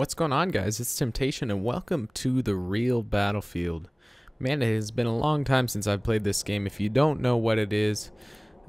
What's going on guys? It's Temptation and welcome to the real Battlefield. Man, it has been a long time since I've played this game. If you don't know what it is,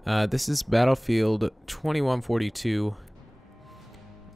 uh, this is Battlefield 2142.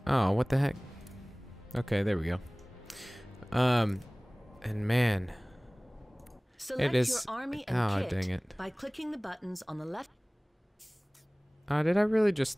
Oh, what the heck? Okay, there we go. Um, and man, Select it is. your army and oh, kit dang it. by clicking the buttons on the left. Uh, did I really just?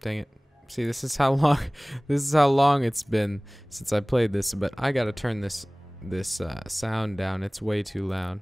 Dang it. See, this is how long. This is how long it's been since I played this. But I gotta turn this this uh, sound down. It's way too loud.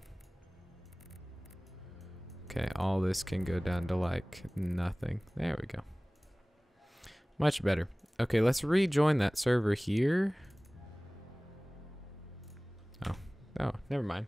Okay, all this can go down to like nothing. There we go. Much better. Okay, let's rejoin that server here. Oh, oh, never mind.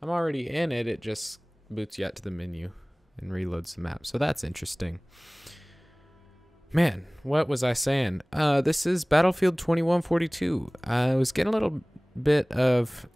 I'm already in it. It just boots you out to the menu and reloads the map. So that's interesting. Man, what was I saying? Uh, this is Battlefield 2142. I was getting a little bit of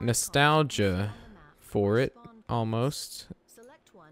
nostalgia for it, almost.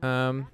Um.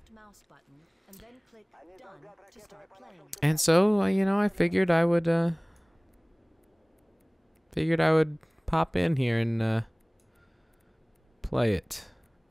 And so, uh, you know, I figured I would, uh, figured I would pop in here and, uh, play it.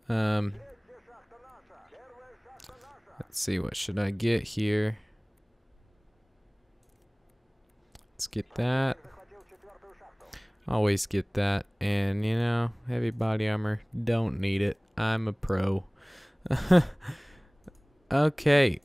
Um, let's see, what should I get here? Let's get that. Always get that. And, you know, heavy body armor, don't need it. I'm a pro. okay.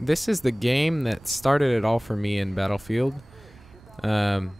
This is the game that started it all for me in Battlefield. Um,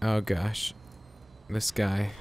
oh gosh. This guy.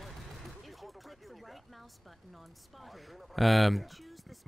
Um,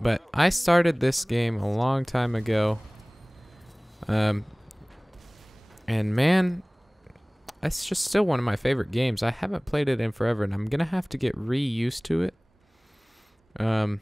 but I started this game a long time ago. Um, and man, that's just still one of my favorite games. I haven't played it in forever, and I'm gonna have to get re-used to it. Um,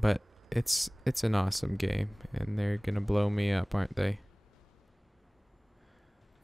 but it's it's an awesome game, and they're gonna blow me up, aren't they?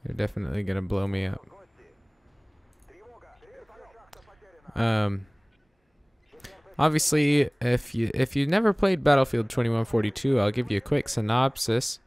They're definitely gonna blow me up. Um. Obviously, if you if you never played Battlefield 2142, I'll give you a quick synopsis.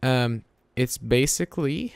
Um, it's basically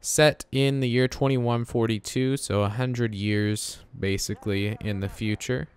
set in the year 2142, so a hundred years basically in the future.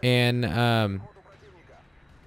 And um,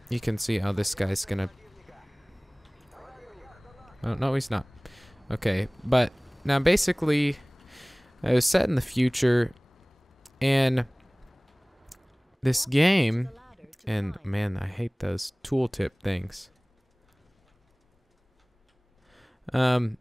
you can see how this guy's gonna. Oh no, he's not. Okay, but now basically, it was set in the future and this game, and man, I hate those tooltip things. Um,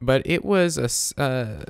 but it was a, uh,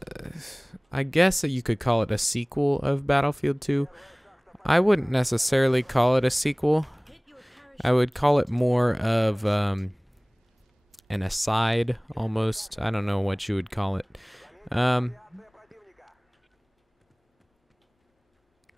I guess you could call it a sequel of Battlefield 2. I wouldn't necessarily call it a sequel. I would call it more of um, an aside, almost. I don't know what you would call it. Um,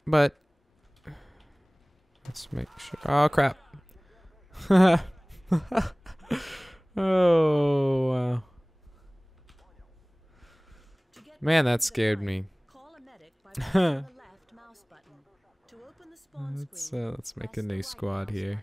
but let's make sure. Oh crap! oh wow, man, that scared me. Let's uh, let's make a new squad here.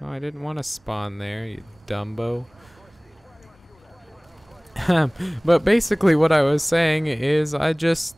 Oh, I didn't want to spawn there, you Dumbo. but basically, what I was saying is, I just,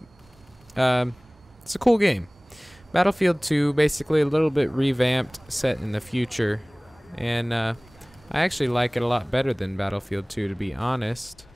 um, it's a cool game. Battlefield 2, basically a little bit revamped, set in the future, and uh, I actually like it a lot better than Battlefield 2, to be honest.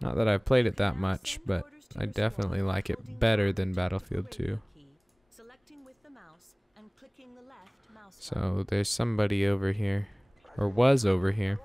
Not that I've played it that much, but I definitely like it better than Battlefield 2. radio key, Selecting with the mouse and clicking the left mouse So there's somebody over here, or was over here.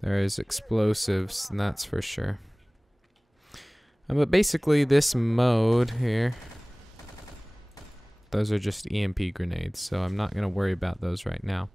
There is explosives, and that's for sure. Uh, but basically, this mode here, those are just EMP grenades, so I'm not gonna worry about those right now.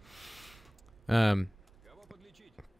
Um,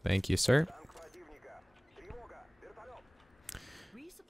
thank you, sir.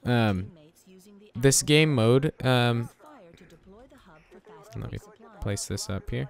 Um, This game mode, um, to let me place this up here.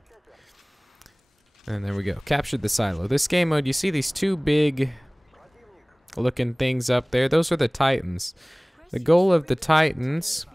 And there we go. Captured the silo. This game mode, you see these two big looking things up there. Those are the Titans. The goal of the Titans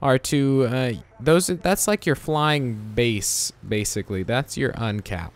are to uh, those that's like your flying base basically. That's your uncap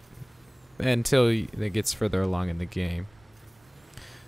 until it gets further along in the game.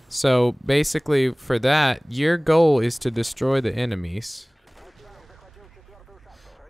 So basically, for that, your goal is to destroy the enemies,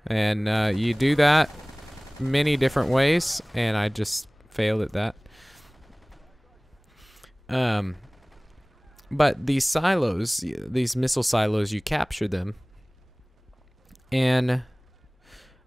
and uh, you do that many different ways. And I just failed at that. Um, but these silos, these missile silos, you capture them, and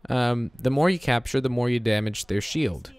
um, the more you capture, the more you damage their shield.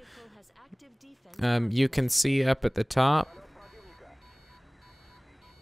Um, you can see up at the top.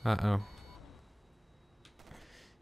Uh oh.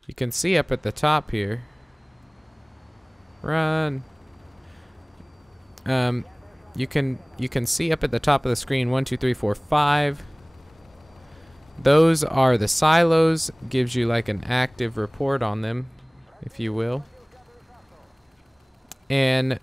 You can see up at the top here. Run. Um, you can you can see up at the top of the screen one two three four five. Those are the silos. Gives you like an active report on them, if you will. And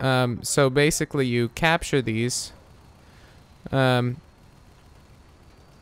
um, so basically, you capture these. Um.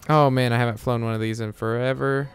Oh man, I haven't flown one of these in forever.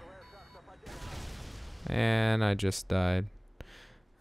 And I just died.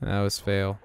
That was fail.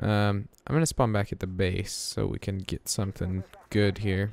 Um, I'm gonna spawn back at the base so we can get something good here.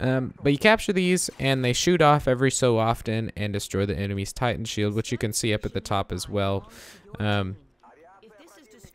Um, but you capture these and they shoot off every so often and destroy the enemy's Titan shield, which you can see up at the top as well. Um,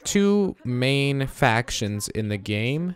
two main factions in the game.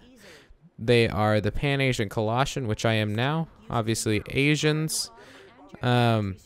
They are the Pan Asian Coalition, which I am now. Obviously, Asians. Um,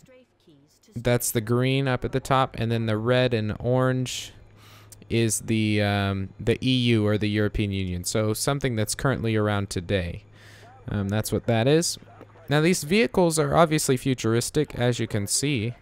that's the green up at the top, and then the red and orange is the um, the EU or the European Union. So something that's currently around today. Um, that's what that is. Now these vehicles are obviously futuristic, as you can see.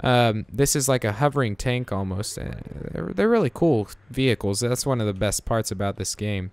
Um, this is like a hovering tank almost. They're, they're really cool vehicles. That's one of the best parts about this game.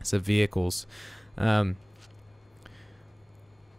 It's the vehicles. Um,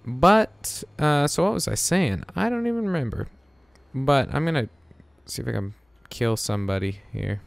but uh, so what was I saying? I don't even remember. But I'm gonna see if I can kill somebody here.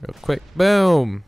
Real quick. Boom.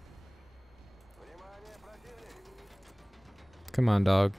Come on, dog.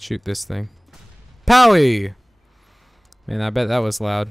Shoot this thing. Powie! Man, I bet that was loud.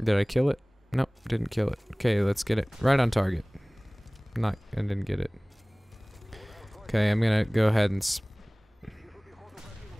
Did I kill it? Nope, didn't kill it. Okay, let's get it right on target. Not, I didn't get it. Okay, I'm gonna go ahead and.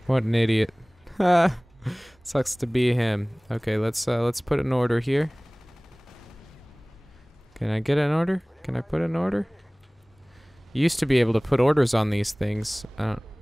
What an idiot! Sucks to be him. Okay, let's uh, let's put an order here. Can I get an order? Can I put an order? You used to be able to put orders on these things.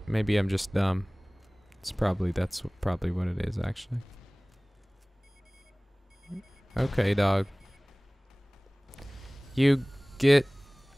Maybe I'm just dumb. It's probably that's probably what it is actually. Okay, dog. You get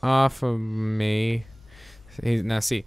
off of me. Now see,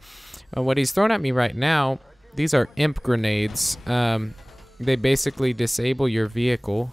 uh, what he's throwing at me right now. These are EMP grenades. Um, they basically disable your vehicle.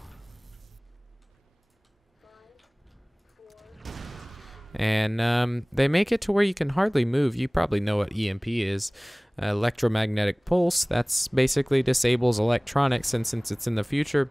And um, they make it to where you can hardly move. You probably know what EMP is. Uh, electromagnetic pulse. That's basically disables electronics. And since it's in the future,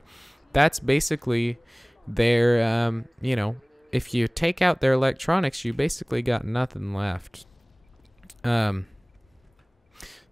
that's basically their, um, you know, if you take out their electronics, you basically got nothing left. Um,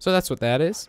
so that's what that is.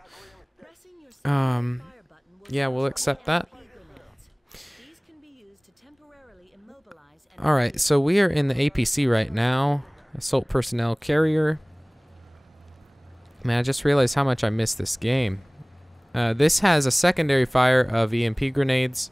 Um, fire button will yeah, we'll accept that. APC grenades. These can be used to temporarily immobilize and All right, so we are in the APC right now. Assault personnel carrier. Man, I just realized how much I missed this game. Uh, this has a secondary fire of EMP grenades,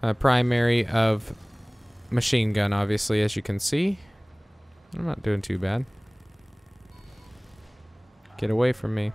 a primary of machine gun, obviously, as you can see. I'm not doing too bad. Get away from me.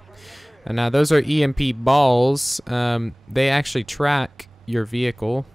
And now those are EMP balls. Um, they actually track your vehicle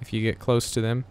if you get close to them.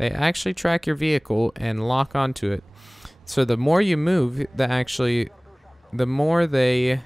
They actually track your vehicle and lock onto it. So the more you move, the actually, the more they.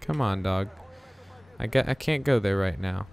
Come on, dog. I got. I can't go there right now.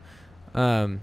Um,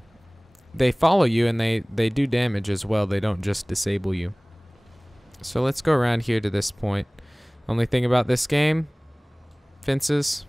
they follow you and they they do damage as well. They don't just disable you. So let's go around here to this point. Only thing about this game, fences.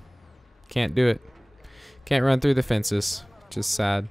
Can't do it. Can't run through the fences. Just sad.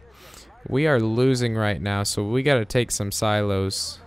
We are losing right now, so we got to take some silos.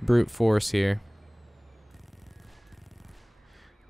Brute force here.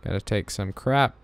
Got to take some crap.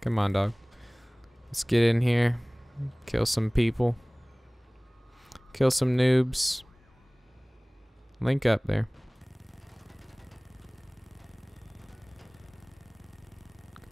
Come on, dog. Let's get in here. Kill some people. Kill some noobs. Link up there.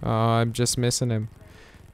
Oh, I'm just missing him.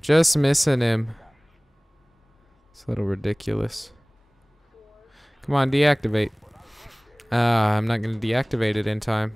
Just missing him. It's a little ridiculous. Come on, deactivate. Ah, I'm not going to deactivate it in time.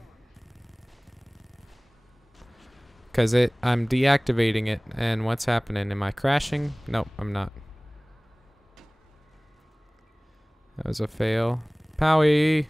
Cause it, I'm deactivating it, and what's happening? Am I crashing? Nope, I'm not. That was a fail. Powie.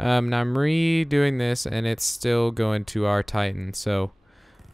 Um, now I'm redoing this, and it's still going to our Titan. So,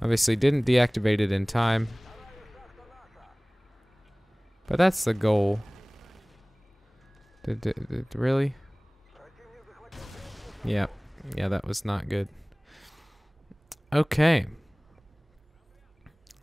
obviously, didn't deactivate it in time. But that's the goal. Did, did, did really? Yeah, yeah, that was not good. Okay.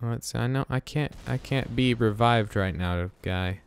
Let's see. I know I can't. I can't be revived right now, guy.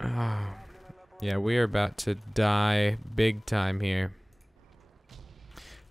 Ah. Yeah, we are about to die big time here.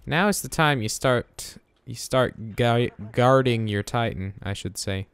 Now is the time you start you start gu guarding your Titan, I should say.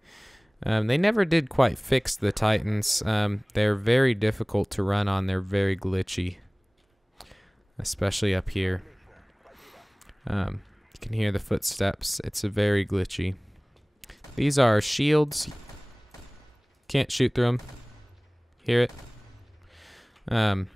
Um, they never did quite fix the Titans. Um, they're very difficult to run on. They're very glitchy, especially up here. Um, you can hear the footsteps. It's a very glitchy. These are shields. Can't shoot through them. Hear it? Um,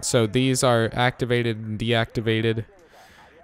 so these are activated and deactivated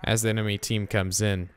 as the enemy team comes in.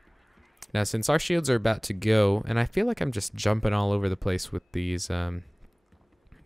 Now, since our shields are about to go, and I feel like I'm just jumping all over the place with these, um,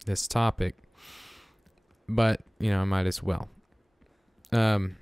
this topic, but you know, I might as well. Um,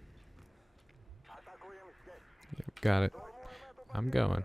got it. I'm going.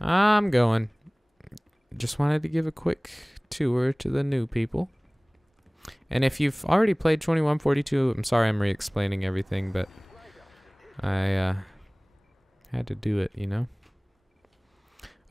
I'm going. Just wanted to give a quick tour to the new people. And if you've already played 2142, I'm sorry I'm re-explaining everything, but I uh, had to do it, you know?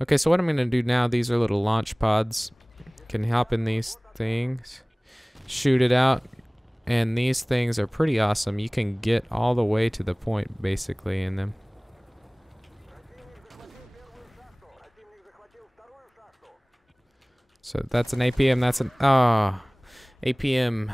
Okay, so what I'm going to do now, these are little launch pods. Can hop in these things, shoot it out, and these things are pretty awesome. You can get all the way to the point, basically, in them. So that's an APM, that's an, ah, oh, APM.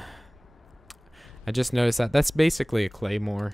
I just noticed that. That's basically a Claymore,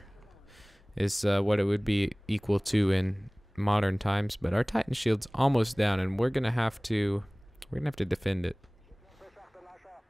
is uh, what it would be equal to in modern times. But our Titan shield's almost down, and we're gonna have to, we're gonna have to defend it.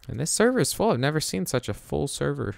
And this server is full. I've never seen such a full server.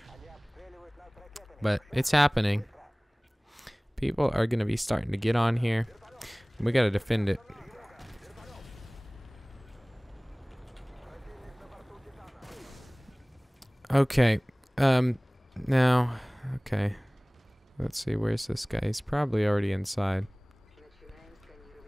But it's happening. People are gonna be starting to get on here. We gotta defend it. Okay. Um, now, okay. Let's see, where's this guy? He's probably already inside.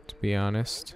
To be honest.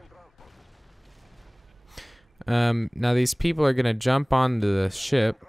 Um, now these people are going to jump onto the ship.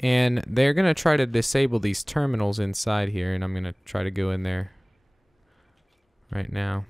And they're going to try to disable these terminals inside here. And I'm going to try to go in there right now.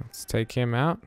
Let's take him out.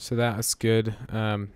So that was good. Um,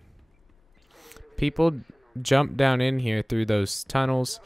people jump down in here through those tunnels.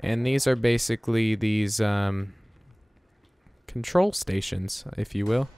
And these are basically these um, control stations, if you will.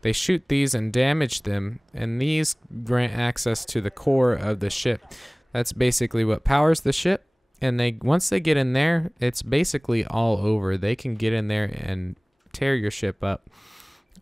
They shoot these and damage them. And these grant access to the core of the ship. That's basically what powers the ship and they once they get in there, it's basically all over. They can get in there and tear your ship up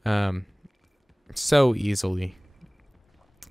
um, so easily.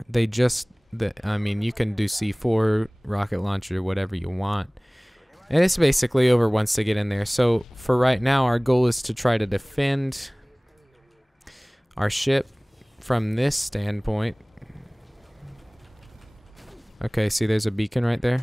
They just, the, I mean, you can do C4, rocket launcher, whatever you want. And it's basically over once they get in there. So for right now, our goal is to try to defend our ship from this standpoint. Okay, see there's a beacon right there.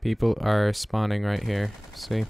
People are spawning right here. See?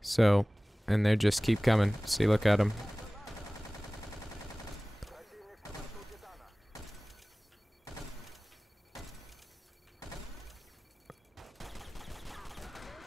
So, and they just keep coming. See, look at them.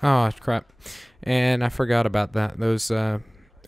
Oh, crap. And I forgot about that. Those uh,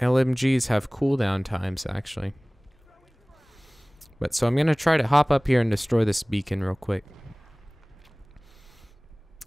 LMGs have cooldown times, actually. But so I'm gonna try to hop up here and destroy this beacon real quick.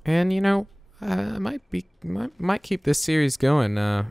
And you know, I might be might, might keep this series going. Uh,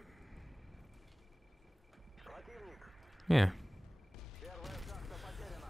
yeah.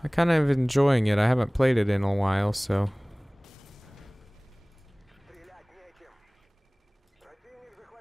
I kind of enjoying it. I haven't played it in a while, so.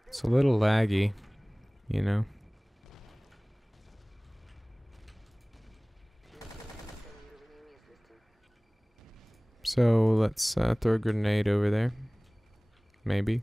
It's a little laggy, you know. So let's uh, throw a grenade over there. Maybe.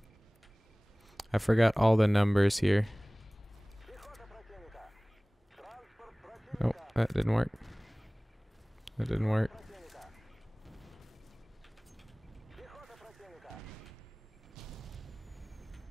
I forgot all the numbers here. Nope, that didn't work. That didn't work.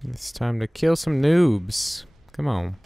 It's time to kill some noobs. Come on.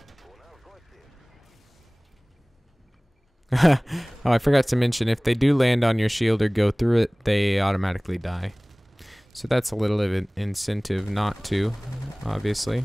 oh, I forgot to mention, if they do land on your shield or go through it, they automatically die. So that's a little of an incentive not to, obviously.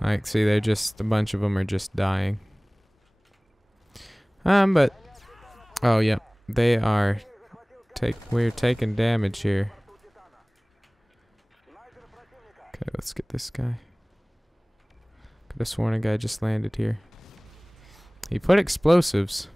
Like, see, they're just, a bunch of them are just dying. Um, but, oh, yeah, they are, take, we're taking damage here. Okay, let's get this guy. Could have sworn a guy just landed here. He put explosives.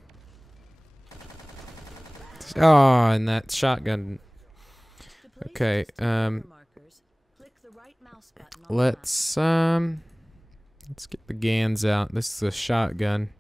Oh, and that shotgun. Okay, um, Let's um let's get the Gans out. This is a shotgun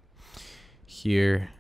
here.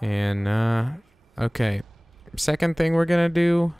And uh okay. Second thing we're gonna do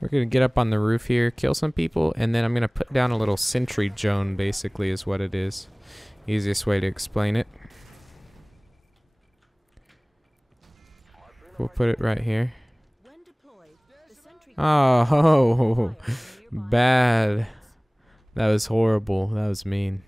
we're gonna get up on the roof here, kill some people, and then I'm gonna put down a little sentry drone basically is what it is. Easiest way to explain it. We'll put it right here. When deployed, the sentry Oh, fire from nearby bad. That was horrible. That was mean.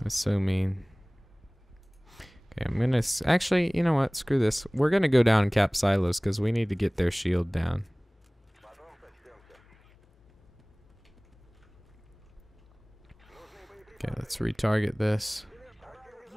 That's so mean. Okay, I'm gonna actually. You know what? Screw this. We're gonna go down and cap silos because we need to get their shield down. Okay, let's retarget this.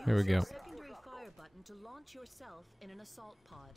Here we go. Secondary fire button to launch yourself in an assault pod.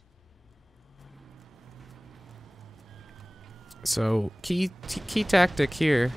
So key key tactic here.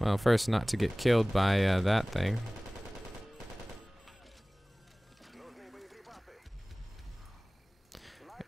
Well, first not to get killed by uh, that thing.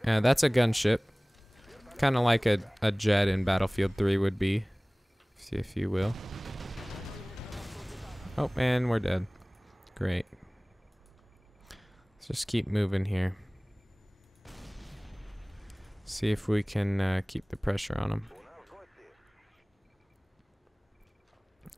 Yeah, that's a gunship. Kind of like a, a jet in Battlefield 3 would be, if you will. Oh, and we're dead. Great. Let's just keep moving here. See if we can uh, keep the pressure on them.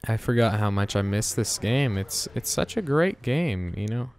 I forgot how much I miss this game. It's it's such a great game, you know.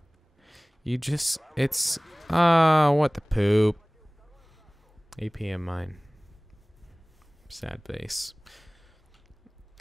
You just it's ah what the poop. APM mine. Sad face.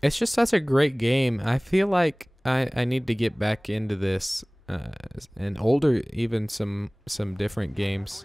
It's just such a great game. I feel like I I need to get back into this uh and older even some some different games.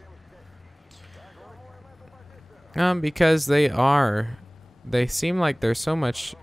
Um, because they are, they seem like they're so much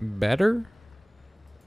better.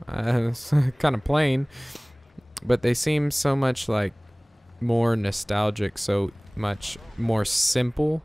Uh, kind of plain, but they seem so much like more nostalgic, so much more simple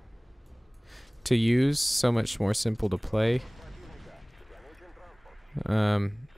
to use, so much more simple to play. Um,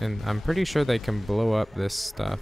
and I'm pretty sure they can blow up this stuff.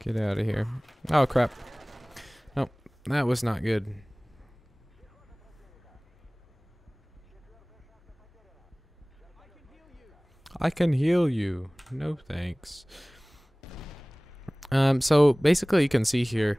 Get out of here. Oh, crap. Nope. That was not good. I can heal you. No thanks. Um, so basically you can see here,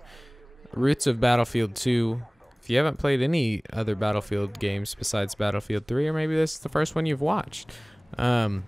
Roots of Battlefield 2. If you haven't played any other Battlefield games besides Battlefield 3, or maybe this is the first one you've watched, um,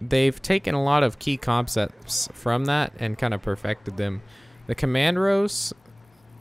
they've taken a lot of key concepts from that and kind of perfected them. The command rose,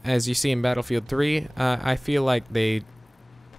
as you see in Battlefield 3, uh, I feel like they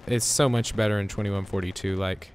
it's so much better in 2142. Like,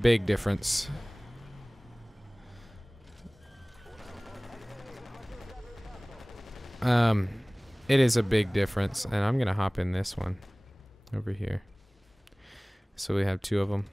big difference. Um, it is a big difference, and I'm gonna hop in this one over here. So we have two of them.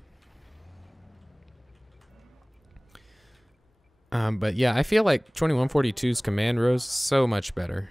Um, but yeah, I feel like 2142's command rose so much better.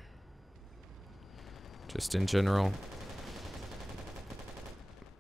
Just in general.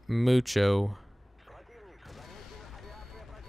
Mucho.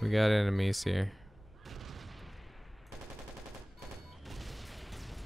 We got enemies here.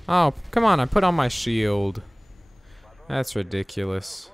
Oh, come on, I put on my shield. That's ridiculous.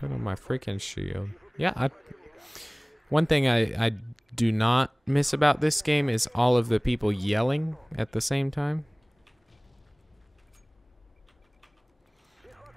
Put on my freaking shield. Yeah, I one thing I, I do not miss about this game is all of the people yelling at the same time.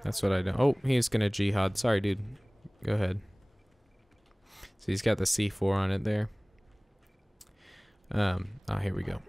That's what I do. Oh, he's gonna jihad. Sorry, dude. Go ahead. So he's got the C4 on it there. Um, oh, here we go.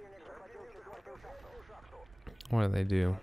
What do they do?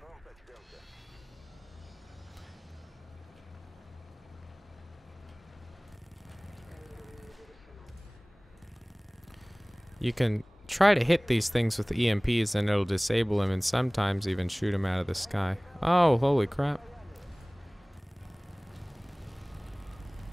You can try to hit these things with EMPs and it'll disable them and sometimes even shoot them out of the sky. Oh, holy crap.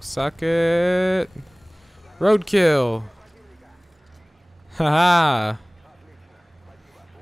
Suck it. Roadkill. Haha.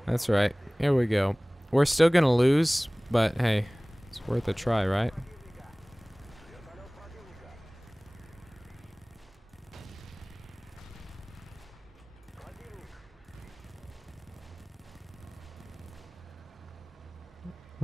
That's right. Here we go. We're still gonna lose, but hey, it's worth a try, right?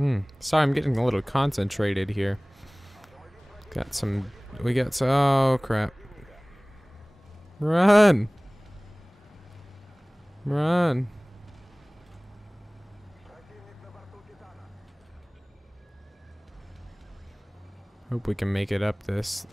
Hmm. Sorry, I'm getting a little concentrated here. Got some. We got some. Oh crap! Run! Run! Hope we can make it up this.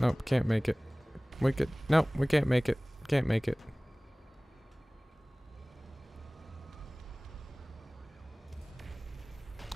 Nope, can't make it. We could. Nope, we can't make it. Can't make it.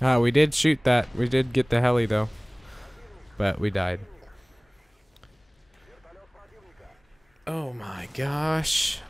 Ah, we did shoot that. We did get the heli though. But we died. Oh my gosh.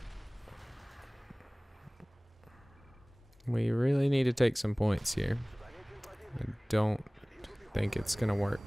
We really need to take some points here. I don't think it's gonna work.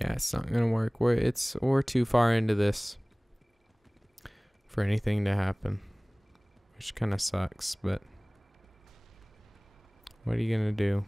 Yeah, it's not gonna work. We're it's we're too far into this for anything to happen. Which kind of sucks, but what are you going to do?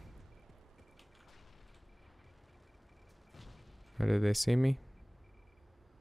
Or did they see me?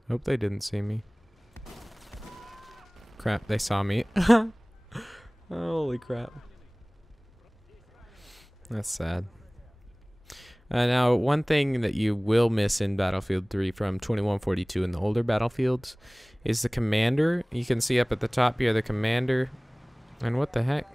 Hope they didn't see me. Crap, they saw me. Holy crap. That's sad. Uh, now, one thing that you will miss in Battlefield 3 from 2142 and the older Battlefields is the commander. You can see up at the top here the commander. And what the heck?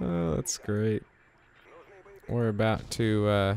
oh, that's great. We're about to, uh,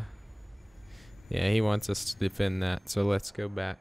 yeah, he wants us to defend that, so let's go back.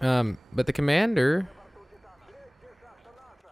Um, but the commander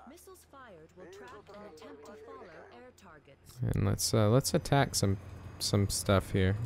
Missiles fired will track and attempt to follow air targets. And let's uh, let's attack some some stuff here.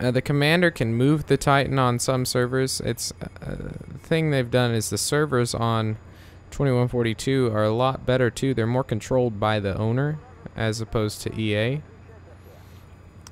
Uh, the commander can move the Titan on some servers. It's uh, the thing they've done is the servers on 2142 are a lot better too. They're more controlled by the owner as opposed to EA.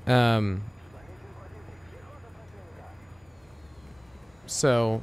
Um. So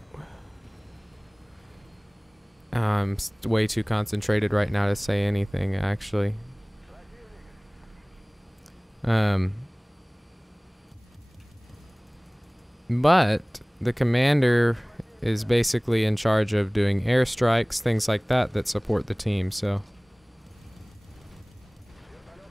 I'm way too concentrated right now to say anything, actually. Um, but the commander is basically in charge of doing airstrikes, things like that, that support the team, so.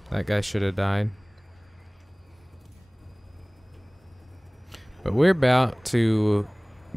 That guy should have died. But we're about to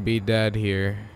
be dead here.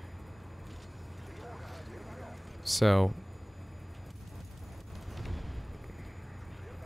So,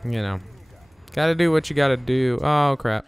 you know, gotta do what you gotta do. Oh, crap.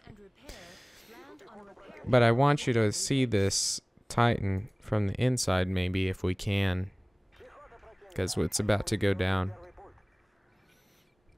But I want you to see this Titan from the inside maybe if we can. Because it's about to go down.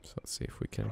So let's see if we can.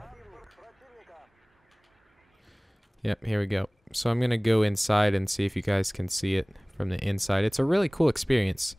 Yep, here we go. So I'm going to go inside and see if you guys can see it from the inside. It's a really cool experience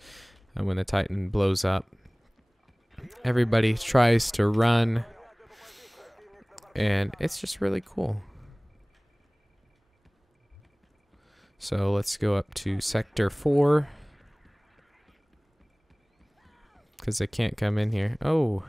and when the Titan blows up, everybody tries to run. And it's just really cool. So let's go up to Sector 4. Because they can't come in here. Oh.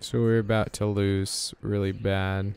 So we're about to lose really bad.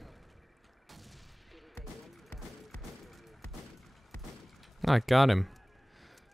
I got him.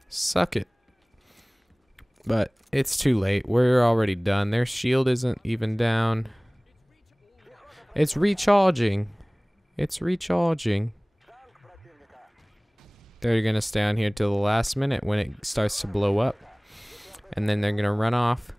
Suck it. But it's too late. We're already done. Their shield isn't even down. It's recharging. It's recharging. They're going to stay on here till the last minute when it starts to blow up. And then they're going to run off.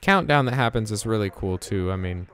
Countdown that happens is really cool too. I mean,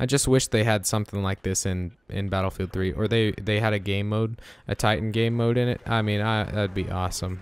I just wish they had something like this in in Battlefield 3 or they they had a game mode, a Titan game mode in it. I mean, I that'd be awesome.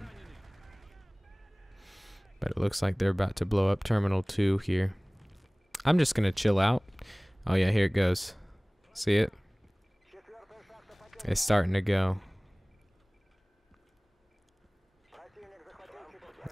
But it looks like they're about to blow up Terminal 2 here. I'm just going to chill out. Oh yeah, here it goes. See it? It's starting to go.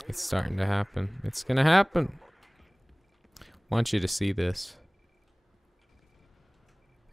It's starting to happen. It's going to happen. Want you to see this.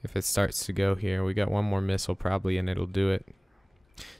If it starts to go here, we got one more missile probably and it'll do it.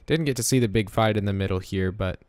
Didn't get to see the big fight in the middle here, but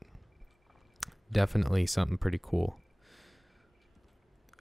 definitely something pretty cool.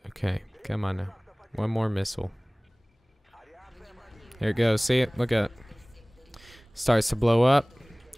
Okay, come on now. One more missile. Here it goes. See it? Look at it. Starts to blow up.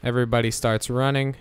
Everybody starts running.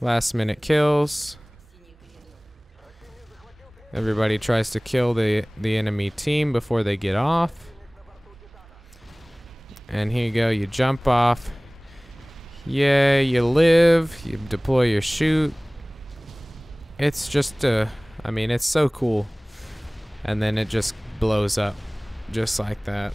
Last minute kills. Everybody tries to kill the, the enemy team before they get off. And here you go. You jump off. Yeah, you live. You deploy your chute. It's just, uh, I mean, it's so cool. And then it just blows up. Just like that.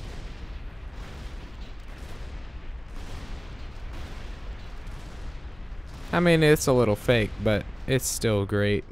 I mean, it's a little fake, but it's still great.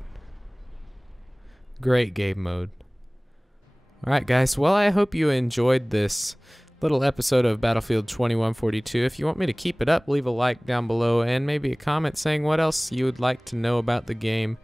Great game mode. Alright, guys. Well, I hope you enjoyed this little episode of Battlefield 2142. If you want me to keep it up, leave a like down below and maybe a comment saying what else you would like to know about the game.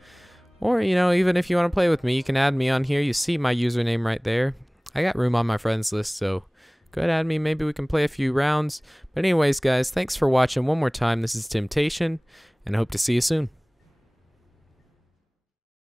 Or, you know, even if you want to play with me, you can add me on here. You see my username right there. I got room on my friends list, so go ahead add me. Maybe we can play a few rounds. But anyways, guys, thanks for watching one more time. This is Temptation, and I hope to see you soon.